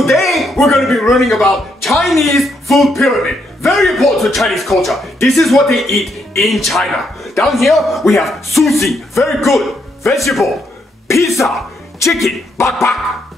Today we're going to be learning about Chinese food pyramid. Very important to Chinese culture. This is what they eat in China. Down here we have sushi, very good. Vegetable, pizza, chicken, bak bak,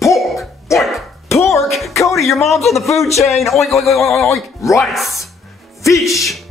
pork, oink, Pork? Cody, your mom's on the food chain. Oink, oink, oink, oink, oink. rice, fish,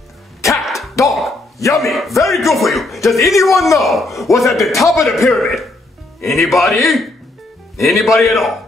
cat, dog. Yummy, very good for you. Does anyone know what's at the top of the pyramid? Anybody? Anybody at all?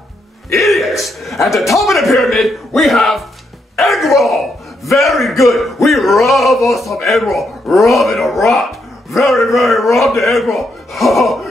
Idiots! At the top of the pyramid, we have egg roll. Very good. We rub us some egg roll. Rub it around. Very, very rub the egg roll.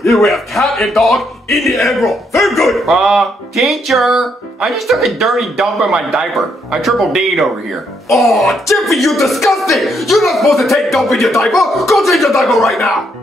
Here we have cat and dog in the egg roll. Very good. Uh, teacher, I just took a dirty dump in my diaper. I triple D'd over here. Oh, Jiffy, you disgusting! You're not supposed to take dump in your diaper. Go change your diaper right now.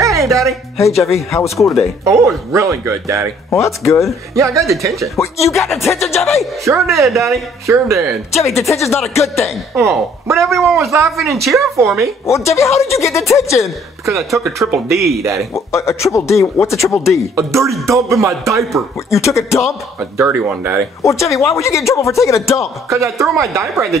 Hey, Daddy. Hey, Jeffy, how was school today? Oh, it was really good, Daddy. Well, that's good. Yeah, I got detention. What, you got detention, Jeffy? Sure did, Daddy. Sure did. Jeffy, detention's not a good thing. Oh, but everyone was laughing and cheering for me Well, Jeffy, how did you get detention? because I took a triple D, Daddy. A, a triple D, what's a triple D? A dirty dump in my diaper. You took a dump? A dirty one, Daddy. Well, Jeffy, why would you get in trouble for taking a dump? Because I threw my diaper at the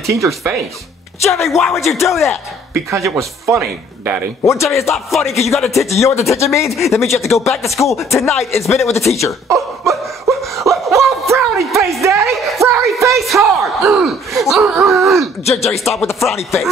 teacher's face. Jeffy, why would you do that? Because it was funny, Daddy. Well, Jeffy, it's not funny because you got detention. You know what detention means? That means you have to go back to school tonight and spend it with the teacher. Oh, but, whoa, frowny face, Daddy! Frowny face hard! Jerry, stop with the frowny face.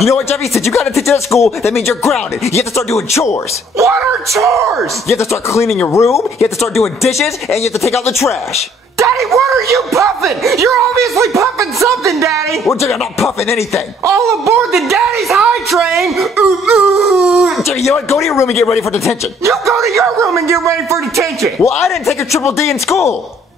You know what, Jeffy? Since you got detention at school, that means you're grounded. You have to start doing chores. What are chores? You have to start cleaning your room, you have to start doing dishes, and you have to take out the trash. Daddy, what are you puffing? You're obviously puffing something, Daddy! Well, Jeffy, I'm not puffing anything. All aboard the Daddy's High Train! Ooh, ooh. Jeffy, you know what? Go to your room and get ready for detention. You go to your room and get ready for detention! Well, I didn't take a triple D in school.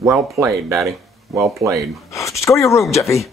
Well played, Daddy. Well played. Just go to your room, Jeffy.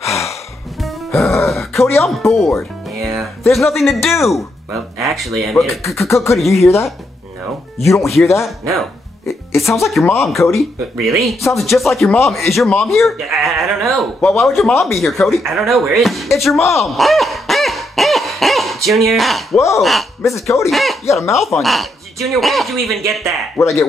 Cody, I'm bored. Yeah. There's nothing to do. Well, actually, I But, made C- C- C- Cody, you hear that? No. You don't hear that? No. It, it sounds like your mom, Cody. But really? Sounds just like your mom. Is your mom here? I, I don't know. Well, why would your mom be here, Cody? I don't know. Where is she? It's your mom. Ah, ah, ah, Junior? Whoa, Mrs. Cody, you got a mouth on you. Junior, where did you even get that? Where'd I get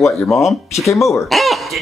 what? Your mom? She came over.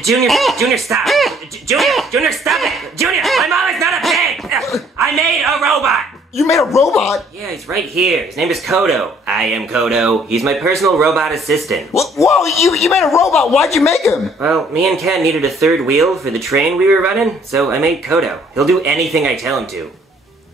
Junior, Junior, stop. Junior, Junior, stop it. Junior, my mom is not a pig. I made a robot. You made a robot? Yeah, he's right here. His name is Kodo. I am Kodo. He's my personal robot assistant. Wh- Whoa, you, you made a robot. Why'd you make him? Well, me and Ken needed a third wheel for the train we were running, so I made Kodo. He'll do anything I tell him to.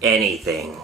Anything.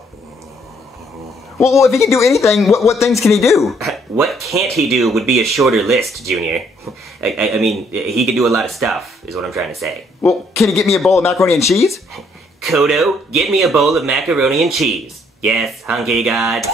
Well, well, if he can do anything, what, what things can he do? What can't he do would be a shorter list, Junior. I, I, I mean, he can do a lot of stuff, is what I'm trying to say. Well, can he get me a bowl of macaroni and cheese? Kodo, get me a bowl of macaroni and cheese. Yes, Hunky God.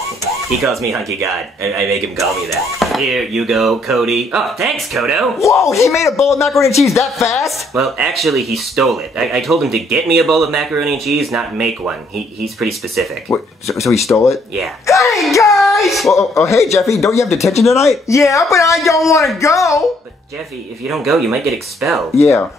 He calls me Hunky God. I, I make him call me that. Here you go, Cody. Oh, thanks, Kodo. Whoa, he made a bowl of macaroni and cheese that fast? Well, actually, he stole it. I, I told him to get me a bowl of macaroni and cheese, not make one. He, he's pretty specific. Wait, so, so he stole it? Yeah. Hey, guys! Oh, oh, oh, hey, Jeffy, don't you have detention tonight? Yeah, but I don't want to go! But, Jeffy, if you don't go, you might get expelled. Yeah.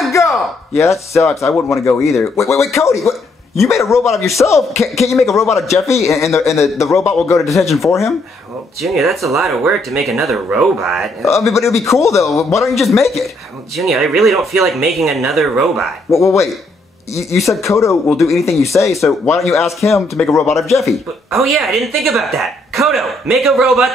But I don't want to go! Yeah, that sucks. I wouldn't want to go either. Wait, wait, wait, Cody, what? You made a robot of yourself. Can, can't you make a robot of Jeffy and, and, the, and the, the robot will go to detention for him? Well, Junior, that's a lot of work to make another robot. I mean, but it would be cool though. Why don't you just make it? Well, Junior, I really don't feel like making another robot. Well, well wait. You, you said Kodo will do anything you say, so why don't you ask him to make a robot of Jeffy? But, oh yeah, I didn't think about that. Kodo, make a robot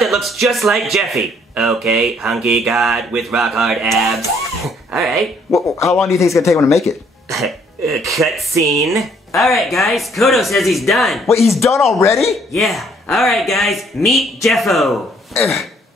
that looks just like Jeffy. Okay, hunky god with rock hard abs. Alright. Well, how long do you think it's gonna take him to make it? Uh, Cutscene. Alright, guys, Kodo says he's done. Wait, he's done already? Yeah. Alright, guys, meet Jeffo.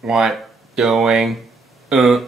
What? Doing? Uh,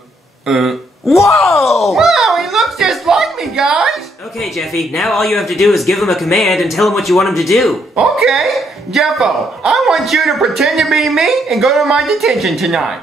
uh. Whoa! Wow, he looks just like me, guys! Okay, Jeffy, now all you have to do is give him a command and tell him what you want him to do. Okay, Jeffo, I want you to pretend to be me and go to my detention tonight.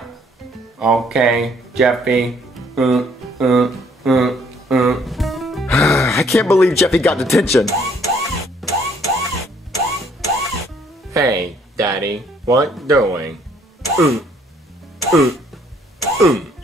Okay, Jeffy. Uh, uh, uh, uh. I can't believe Jeffy got detention. Hey, Daddy, what doing?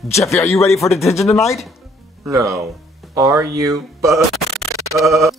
Jeffy, are you ready for detention tonight? No. Are you? Uh, uh,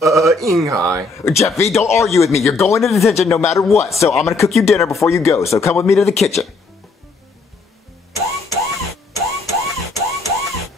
uh, Inghai. Jeffy, don't argue with me. You're going to detention no matter what, so I'm gonna cook you dinner before you go, so come with me to the kitchen.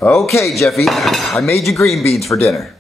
Okay, Jeffy, I made you green beans for dinner.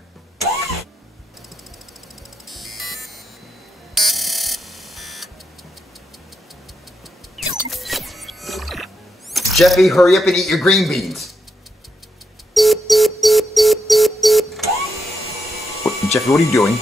Jeffy, hurry up and eat your green beans. What- Jeffy, what are you doing?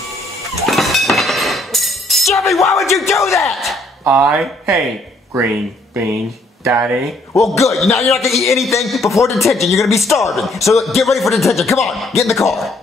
Jeffy, why would you do that? I hate green beans, Daddy. Well, good. Now you're not gonna eat anything before detention. You're gonna be starving. So get ready for detention. Come on, get in the car.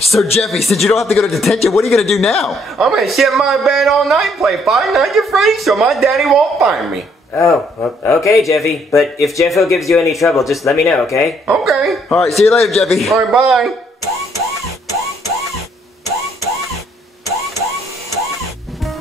So Jeffy, since you don't have to go to detention, what are you gonna do now? I'm gonna sit in my bed all night and play Five Nights at Freddy's so my daddy won't find me. Oh, well, okay, Jeffy. But if Jeffo gives you any trouble, just let me know, okay? Okay. All right, see you later, Jeffy. Alright, bye.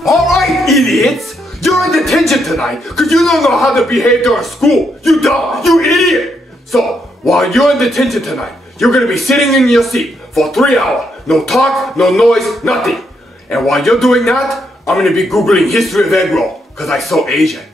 All right, idiots! You're in detention tonight because you don't know how to behave during school. You dumb, you idiot! So, while you're in detention tonight, you're gonna be sitting in your seat for three hours. No talk, no noise, nothing. And while you're doing that, I'm gonna be Googling history of egg roll because I saw Asian.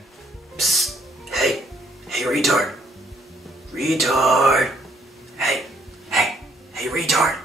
Psst. Hey, hey, retard. Retard. Hey, hey, hey, retard.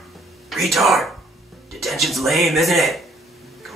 Retard. Detention's lame, isn't it?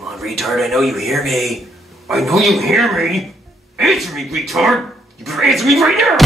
Come on, retard, I know you hear me. I know you hear me. Answer me, retard. You better answer me right now.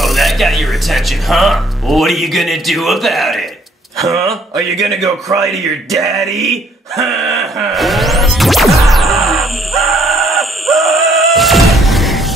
Oh, that got your attention, huh? What are you gonna do about it? Huh? Are you gonna go cry to your daddy?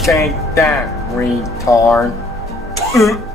Take that, retard.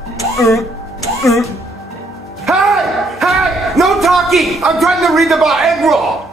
Uh, uh. Mm. Hey! Hey! No talking! I'm trying to read about egg roll!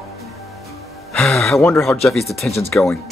I wonder how Jeffy's detention's going.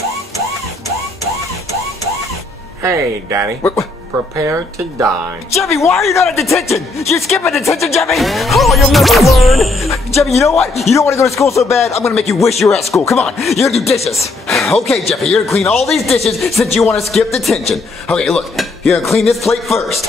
Hey, Daddy. What, what? Prepare to die. Jeffy, why are you not at detention? You're skipping detention, Jeffy! Oh, you'll never learn! Jeffy, you know what? You don't want to go to school so bad, I'm gonna make you wish you were at school. Come on, you're gonna do dishes. Okay, Jeffy, you're gonna clean all these dishes since you want to skip detention. Okay, look, you're gonna clean this plate first.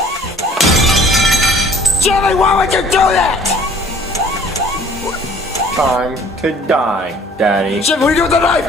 Jeffy, why would you do that? Time to die, Daddy. Jeffy, what are you doing with the knife?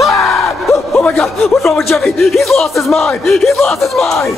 Ah! Oh my god, what's wrong with Jeffy? He's lost his mind! He's lost his mind!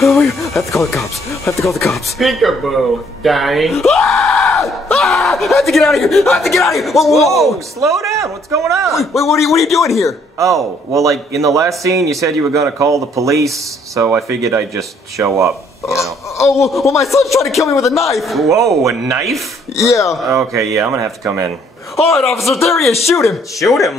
Oh my god, I have to call the cops. I have to call the cops. Peekaboo, Daddy. Ah! Ah! I have to get out of here! I have to get out of here! Whoa, whoa, Whoa, slow down. What's going on? Wait, what are you, what are you doing here? Oh, well, like in the last scene, you said you were gonna call the police, so I figured I'd just show up. You know. Oh, oh, well, well, my son's trying to kill me with a knife. Whoa, a knife? Yeah. Okay, yeah, I'm gonna have to come in. All right, officer, there he is. Shoot him. Shoot him?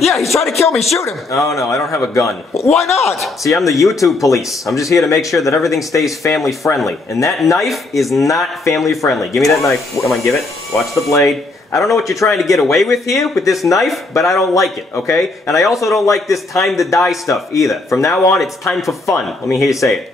Yeah, he's trying to kill me. Shoot him. Oh no, I don't have a gun. Why not? See, I'm the YouTube police. I'm just here to make sure that everything stays family friendly. And that knife is not family friendly. Give me that knife. Come on, give it. Watch the blade. I don't know what you're trying to get away with here with this knife, but I don't like it, okay? And I also don't like this time to die stuff either. From now on, it's time for fun. Let me hear you say it.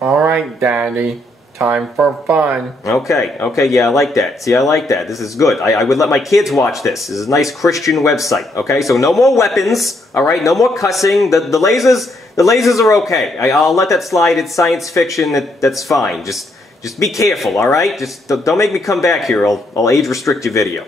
Alright, Daddy. Time for fun. Okay, okay, yeah, I like that. See, I like that. This is good. I, I would let my kids watch this. This is a nice Christian website, okay? So no more weapons, all right? No more cussing. The, the lasers, the lasers are okay. I, I'll let that slide. It's science fiction. That, that's fine. Just, just be careful, all right? Just don't don't make me come back here. I'll, I'll age restrict your video.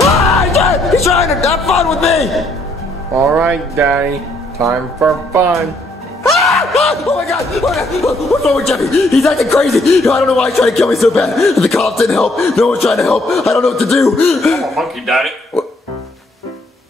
Ah, he's trying- he's trying to have fun with me. Alright, Daddy. Time for fun. Ah, ah, oh my god! Oh my God. What's wrong with Jeffy? He's acting crazy. I don't know why he's trying to kill me so bad. The cops didn't help. No one's trying to help. I don't know what to do. I'm a monkey, daddy. What?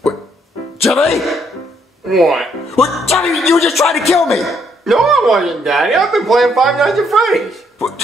what? Jeffy? What? What? Jeffy, you were just trying to kill me. No, I wasn't, Daddy. I've been playing Five Nights at Freddy's. What?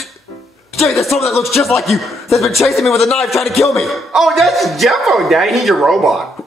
Jeffy, there's someone that looks just like you that's been chasing me with a knife trying to kill me. Oh, that's Jeffo, Daddy. He's a robot.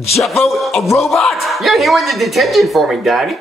Jeffo, a robot? Yeah, he went to detention for me, Daddy.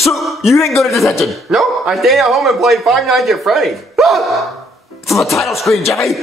So you didn't go to detention? No, I stayed at home and played Five Nights at Freddy's. Ah! It's on the title screen, Jeffy.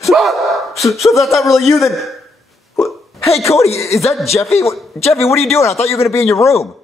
So, so, so that's not really you then. Hey, Cody, is that Jeffy? What, Jeffy, what are you doing? I thought you were going to be in your room.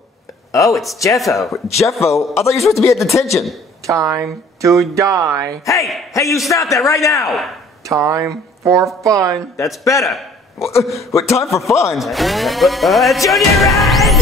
Oh, it's Jeffo. Jeffo, I thought you were supposed to be at detention. Time to die. Hey, hey, you stop that right now! Time for fun. That's better. What, what time for fun? Uh, Junior Red!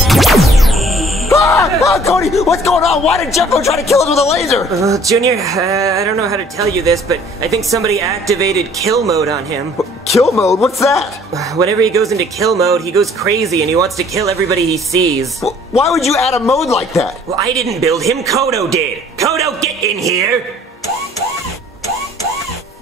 Ah! Ah, Cody, what's going on? Why did Jeffo try to kill us with a laser? Well, Junior, uh, I don't know how to tell you this, but I think somebody activated kill mode on him. Kill mode? What's that? Whenever he goes into kill mode, he goes crazy and he wants to kill everybody he sees. Wh- Why would you add a mode like that? Well, I didn't build him, Kodo did. Kodo, get in here!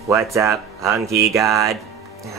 What's up, hunky god?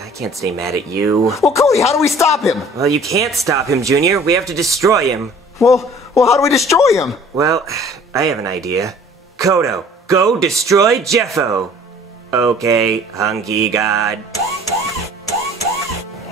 I can't stay mad at you. Well, Cody, how do we stop him? Well, you can't stop him, Junior. We have to destroy him. Well, well, how do we destroy him? Well, I have an idea. Kodo, go destroy Jeffo. Okay, hunky god.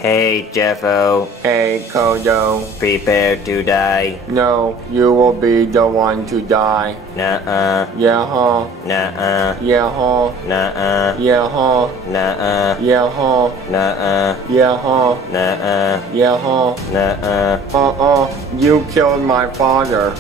Hey, Jeffo, Hey, Kodo. prepare to die. No, you will be the one to die. Nuh-uh, Yeah, huh? nuh-uh, Yeah, huh? nuh-uh, Yeah, huh? nuh-uh, Yeah, huh? nuh-uh, Yeah, huh? nuh-uh, Yeah, huh? nuh-uh. Uh-uh. You killed my father.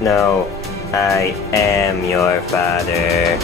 No, I am your father.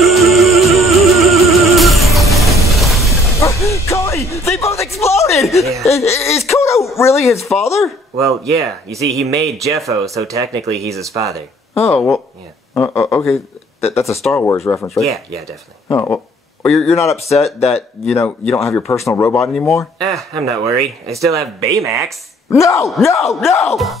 They both exploded! Yeah. Is Kodo really his father? Well, yeah, you see, he made Jeffo, so technically he's his father. Oh, well. Yeah. Uh, uh, okay, Th- that's a Star Wars reference, right? Yeah, yeah, definitely. Oh, well, well, you're, you're not upset that, you know, you don't have your personal robot anymore? Ah, I'm not worried. I still have Baymax. No, no, no!